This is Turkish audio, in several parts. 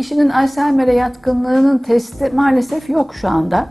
kişinin Alzheimer'e yatkınlığının testi maalesef yok şu anda.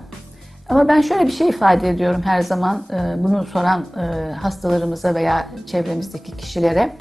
Ama ben şöyle bir şey ifade ediyorum her zaman e, bunu soran e, hastalarımıza veya çevremizdeki kişilere.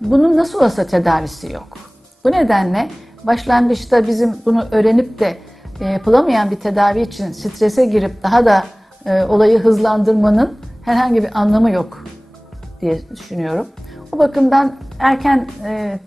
Bunun nasıl olsa tedavisi yok. Bu nedenle başlangıçta bizim bunu öğrenip de e, yapılamayan bir tedavi için strese girip daha da olayı hızlandırmanın herhangi bir anlamı yok diye düşünüyorum. O bakımdan erken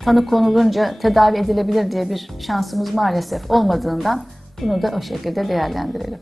tanı konulunca tedavi edilebilir diye bir şansımız maalesef olmadığından bunu da o şekilde değerlendirelim.